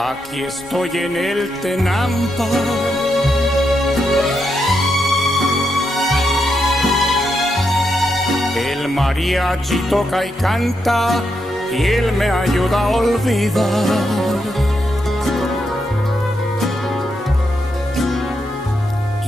Aquí estoy en el Tenampa. El mariachi toca y canta y él me ayuda a olvidar.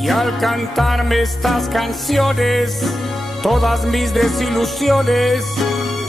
Y al cantarme estas canciones, todas mis desilusiones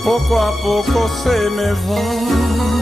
poco a poco se me van.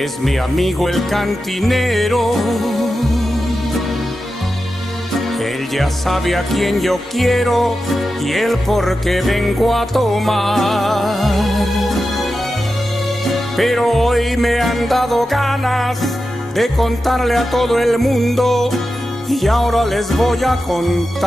Es mi amigo el cantinero. Él ya sabe a quién yo quiero y él por qué vengo a tomar. Pero hoy me han dado ganas de contarle a todo el mundo y ahora les voy a contar.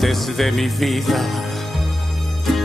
De mi vida.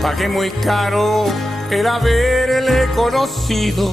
Pagué muy caro el haberle conocido.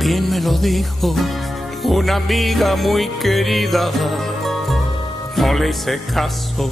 Bien me lo dijo una amiga muy querida. No le hice caso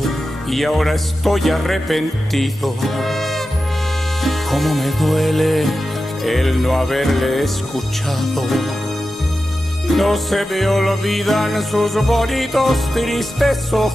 y ahora estoy arrepentido. Cómo me duele el no haberle escuchado. No se me olvidan sus bonitos tristes ojos,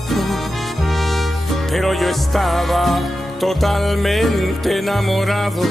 pero yo estaba totalmente enamorado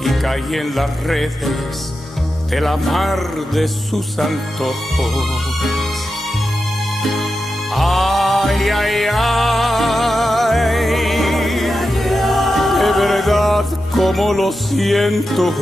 y caí en las redes de la mar de sus antojos. Ay, ay, ay, de verdad como lo siento.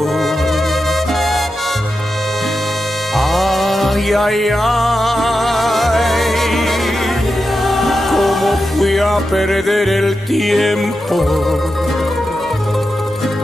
Ay, ay, ay, perder el tiempo.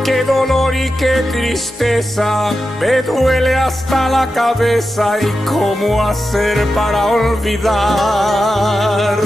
Qué dolor y qué tristeza, me duele hasta la cabeza y cómo hacer para olvidar.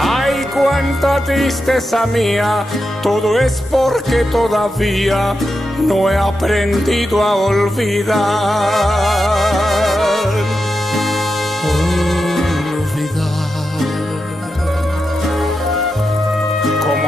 Ay, cuánta tristeza mía, todo es porque todavía no he aprendido a olvidar.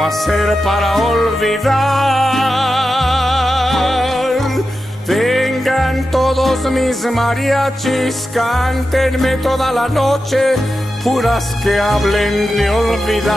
¿Cómo hacer para olvidar? Vengan todos mis mariachis, cántenme toda la noche, puras que hablen de olvidar.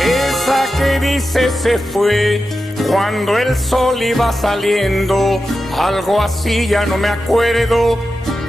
Esa que dice se fue cuando el sol iba saliendo, algo así ya no me acuerdo,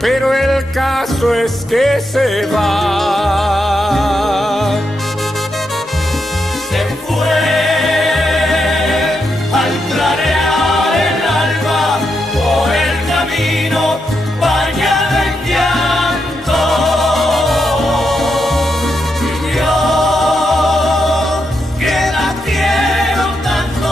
pero el caso es que se va.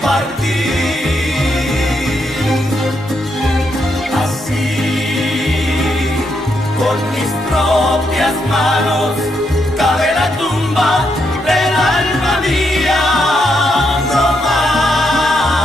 Partir. Así, con mis propias manos, cabe la tumba del alma mía. No más,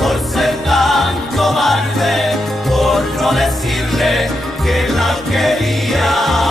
por ser tan cobarde, por no decirle que la quería.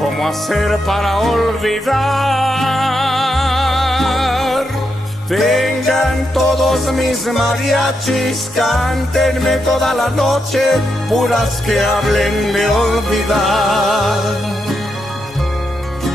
¿Cómo hacer para olvidar? Vengan todos mis mariachis, cántenme toda la noche, puras que hablen de olvidar.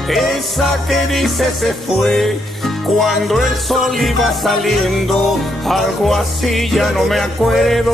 Esa que dice se fue cuando el sol iba saliendo, algo así ya no me acuerdo.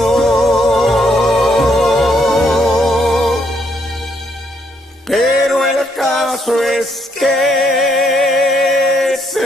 Caso es que se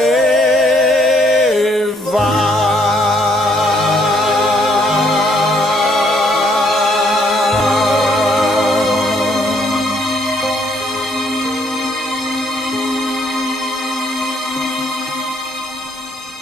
va.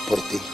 por ti.